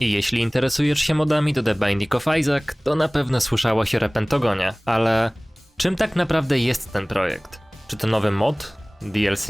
I jeśli interesujesz się modami do The Binding of Isaac, to na pewno słyszałaś o Repentogonie, ale czym tak naprawdę jest ten projekt? Czy to nowy mod? DLC?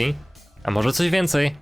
A może coś więcej?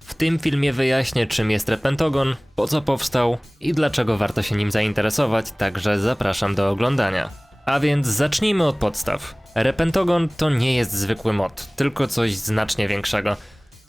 W tym filmie wyjaśnię, czym jest Repentogon, po co powstał i dlaczego warto się nim zainteresować, także zapraszam do oglądania. A więc zacznijmy od podstaw. Repentogon to nie jest zwykły mod, tylko coś znacznie większego.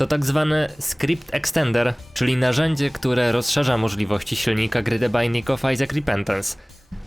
To tak zwany Script Extender, czyli narzędzie, które rozszerza możliwości silnika gry The Binding of Isaac Repentance.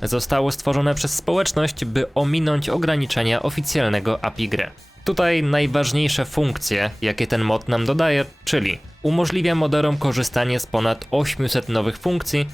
Zostało stworzone przez społeczność, by ominąć ograniczenia oficjalnego API gry. Tutaj najważniejsze funkcje, jakie ten mod nam dodaje, czyli umożliwia moderom korzystanie z ponad 800 nowych funkcji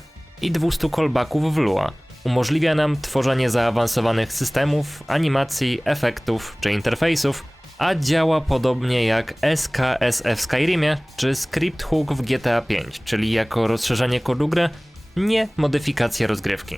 i 200 callbacków w Lua. Umożliwia nam tworzenie zaawansowanych systemów, animacji, efektów czy interfejsów, a działa podobnie jak SKSF w Skyrimie czy Script Hook w GTA V, czyli jako rozszerzenie kodu gry, nie modyfikacja rozgrywki.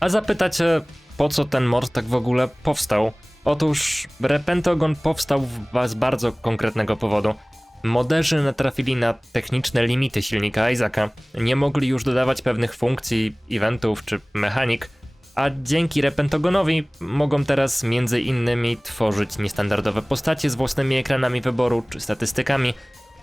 A zapytacie, po co ten mod tak w ogóle powstał? Otóż Repentogon powstał z bardzo konkretnego powodu. Moderzy natrafili na techniczne limity silnika Isaaca. Nie mogli już dodawać pewnych funkcji, eventów czy mechanik, a dzięki Repentogonowi mogą teraz między innymi tworzyć niestandardowe postacie z własnymi ekranami wyboru czy statystykami,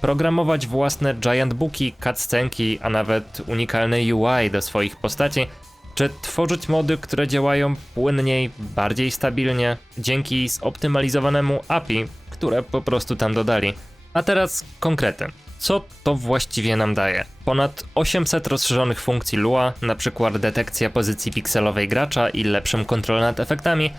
programować własne giant booki, cutscenki, a nawet unikalne UI do swoich postaci, czy tworzyć mody, które działają płynniej, bardziej stabilnie, dzięki zoptymalizowanemu API, które po prostu tam dodali. A teraz konkrety. Co to właściwie nam daje? Ponad 800 rozszerzonych funkcji Lua, przykład detekcja pozycji pikselowej gracza i lepszą kontrolę nad efektami,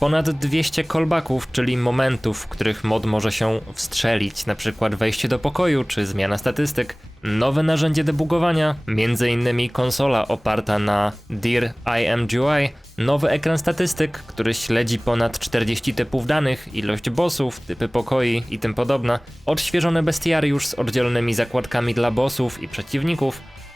Ponad 200 callbacków, czyli momentów, w których mod może się wstrzelić, przykład wejście do pokoju czy zmiana statystyk. Nowe narzędzie debugowania, m.in. konsola oparta na Dear IMGUI, nowy ekran statystyk, który śledzi ponad 40 typów danych, ilość bossów, typy pokoi i tym podobne, odświeżony bestiariusz z oddzielnymi zakładkami dla bossów i przeciwników,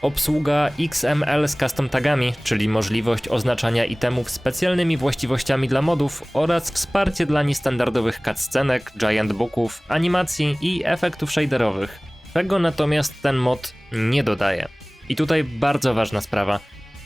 Obsługa XML z custom tagami, czyli możliwość oznaczania itemów specjalnymi właściwościami dla modów oraz wsparcie dla niestandardowych cutscenek, giant booków, animacji i efektów shaderowych. Tego natomiast ten mod nie dodaje. I tutaj bardzo ważna sprawa.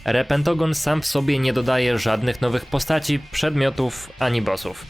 Repentogon sam w sobie nie dodaje żadnych nowych postaci, przedmiotów ani bossów.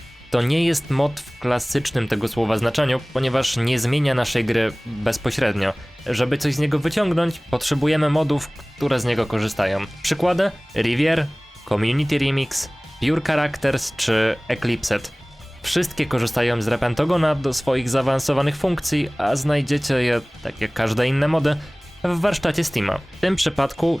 To nie jest mod w klasycznym tego słowa znaczeniu, ponieważ nie zmienia naszej gry bezpośrednio. Żeby coś z niego wyciągnąć, potrzebujemy modów, które z niego korzystają. Przykłady? Rivier, Community Remix, Pure Characters czy Eclipsed. Wszystkie korzystają z Repentogona do swoich zaawansowanych funkcji, a znajdziecie je, tak jak każde inne mody, w warsztacie Steama. W tym przypadku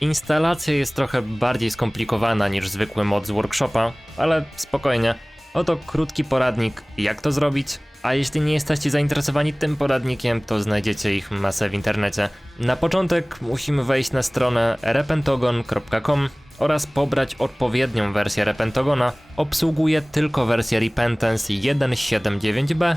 instalacja jest trochę bardziej skomplikowana niż zwykły mod z workshopa, ale spokojnie. Oto krótki poradnik, jak to zrobić. A jeśli nie jesteście zainteresowani tym poradnikiem, to znajdziecie ich masę w internecie. Na początek musimy wejść na stronę repentogon.com oraz pobrać odpowiednią wersję Repentogona. Obsługuje tylko wersję Repentance 1.7.9b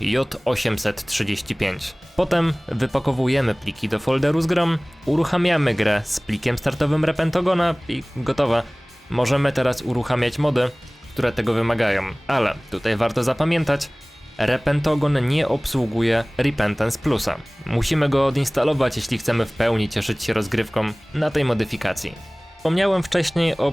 J835. Potem wypakowujemy pliki do folderu z grą, uruchamiamy grę z plikiem startowym Repentogona i gotowe. Możemy teraz uruchamiać mody, które tego wymagają, ale tutaj warto zapamiętać, Repentogon nie obsługuje Repentance Plusa. Musimy go odinstalować, jeśli chcemy w pełni cieszyć się rozgrywką na tej modyfikacji. Wspomniałem wcześniej o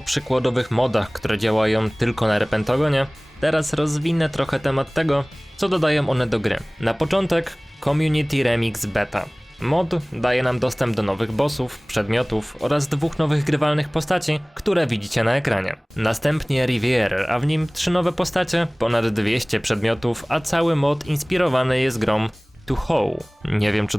przykładowych modach, które działają tylko na Repentogonie. Teraz rozwinę trochę temat tego, co dodają one do gry. Na początek Community Remix Beta. Mod daje nam dostęp do nowych bossów, przedmiotów oraz dwóch nowych grywalnych postaci, które widzicie na ekranie. Następnie Rivier, a w nim trzy nowe postacie, ponad 200 przedmiotów, a cały mod inspirowany jest grą To How. Nie wiem, czy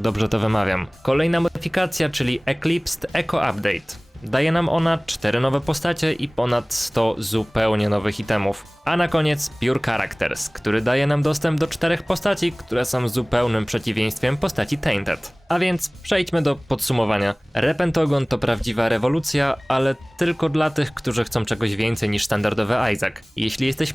dobrze to wymawiam. Kolejna modyfikacja, czyli Eclipsed Eco Update. Daje nam ona 4 nowe postacie i ponad 100 zupełnie nowych itemów. A na koniec Pure Characters, który daje nam dostęp do czterech postaci, które są zupełnym przeciwieństwem postaci Tainted. A więc przejdźmy do podsumowania. Repentogon to prawdziwa rewolucja, ale tylko dla tych, którzy chcą czegoś więcej niż standardowy Isaac. Jeśli jesteś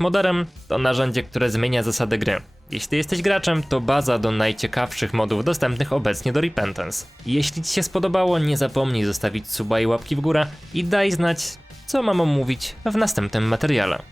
moderem, to narzędzie, które zmienia zasady gry. Jeśli jesteś graczem, to baza do najciekawszych modów dostępnych obecnie do Repentance. Jeśli Ci się spodobało, nie zapomnij zostawić suba i łapki w górę i daj znać, co mam omówić w następnym materiale.